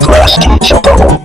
Crusty Choco.